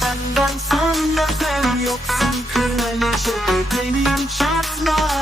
Senden sonra sen yoksun kraliçe. Benim çatla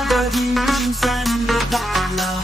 Değilim senle bağla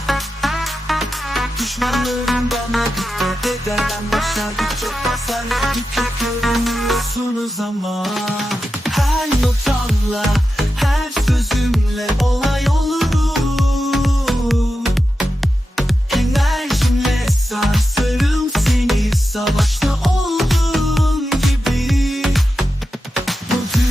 Düşmanlarım bana dikkat eder. Ben başardıkça basar. Dikkat görünüyorsunuz ama. Her notamla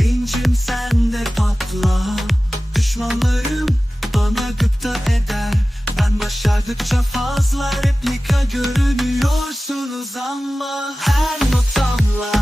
Derincim sende patla. Düşmanlarım bana gıpta eder. Ben başardıkça fazla replika görünüyorsunuz ama Her notamla,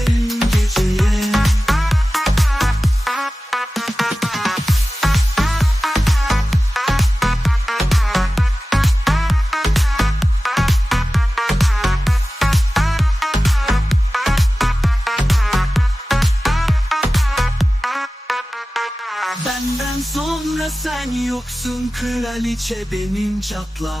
Benden sonra sen yoksun kraliçe benim çatla.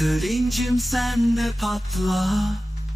Dirincim sende patla.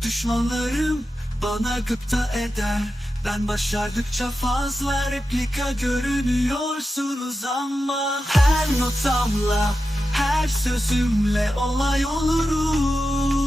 Düşmanlarım bana gıpta eder. Ben başardıkça fazla replika görünüyorsunuz ama Her notamla, her sözümle olay olurum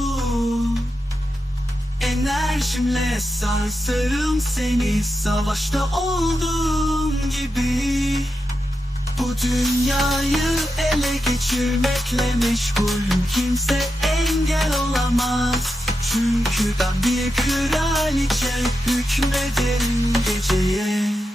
Enerjimle sarsarım seni. Savaşta olduğum gibi. Bu dünyayı ele geçirmekle meşgulüm Kimse engel olamaz. Çünkü ben bir kraliçe Hükmederim geceye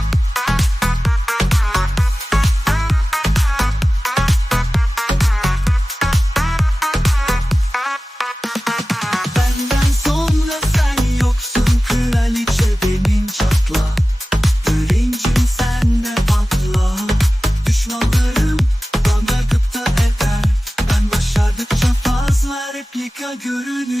replika